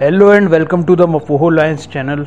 Hello and welcome to the Mapogo Lions channel.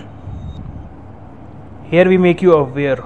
Here we make you aware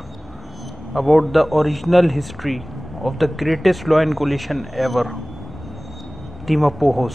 about the original history of the greatest lion coalition ever, the Mapogos.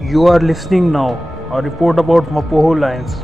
You are listening now a report about Mapogo Lions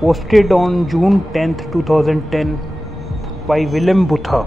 posted on June 10th 2010 by Willem Botha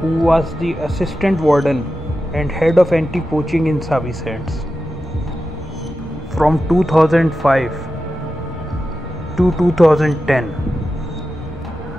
who was the assistant warden and head of anti-poaching in Sabi Sands. From 2005 to 2010,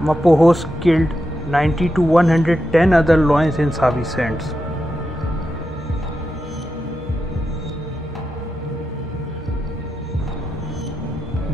Mapogos killed 90 to 110 other lions in Sabi Sands.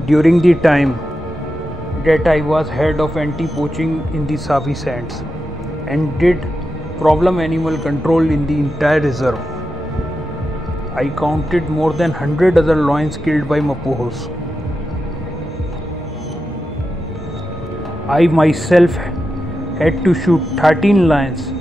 During the time that I was head of anti-poaching in the Sabi Sands, and did problem animal control in the entire reserve. I counted more than 100 other lions killed by Mapogos. I myself had to shoot 13 lions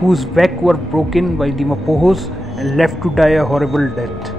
whose back were broken by the Mapogos and left to die a horrible death.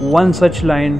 One such lion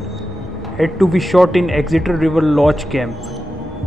had to be shot in Exeter River Lodge camp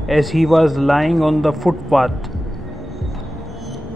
as he was lying on the footpath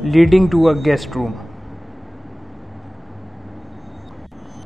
leading to a guest room.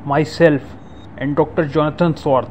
Myself and Dr. Jonathan Swarth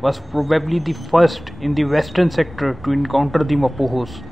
was probably the first in the western sector to encounter the Mapogos.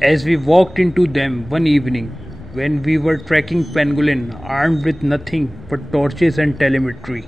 As we walked into them one evening when we were tracking pangolin armed with nothing but torches and telemetry.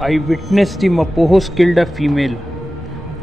I witnessed the Mapogos killed a female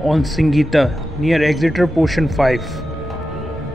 on Singita near Exeter Portion 5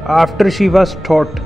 after she was taught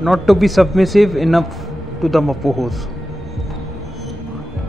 not to be submissive enough to the Mapogos.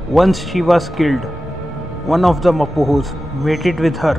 Once she was killed, one of the Mapogos mated with her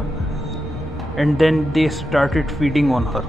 and then they started feeding on her.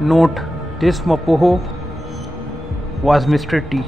Note this Mapogo was Mr. T.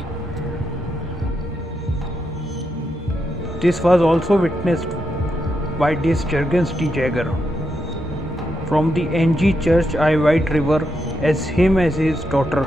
This was also witnessed by this Jurgens T. Jagger from the NG Church I White River as him as his daughter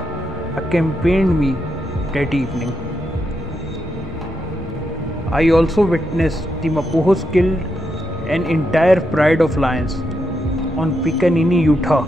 accompanied me that evening. I also witnessed the Mapogos killed an entire pride of lions on Picanini, Utah.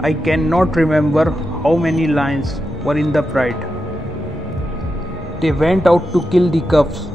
I cannot remember how many lions were in the pride. They went out to kill the cubs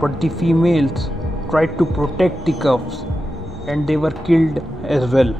but the females tried to protect the cubs and they were killed as well.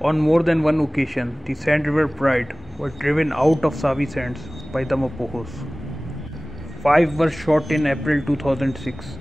On more than one occasion, the Sand River Pride were driven out of Sabi Sands by the Mapogos. Five were shot in April 2006,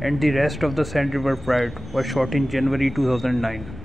and the rest of the Sand River Pride were shot in January 2009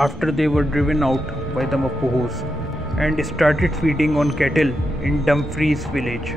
after they were driven out by the Mapogos and started feeding on cattle in Dumfries village.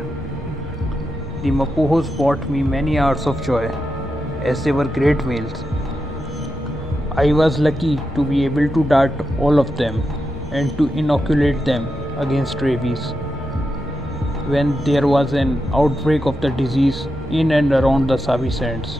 The Mapogos brought me many hours of joy as they were great meals. I was lucky to be able to dart all of them and to inoculate them against rabies. When there was an outbreak of the disease in and around the Sabi Sands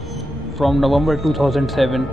from November 2007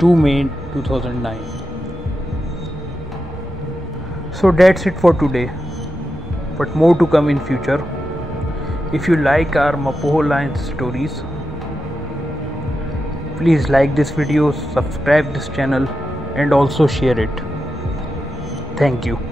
to May 2009 so that's it for today. But more to come in future. If you like our mapogo lions stories please like this video subscribe this channel and also share it. Thank you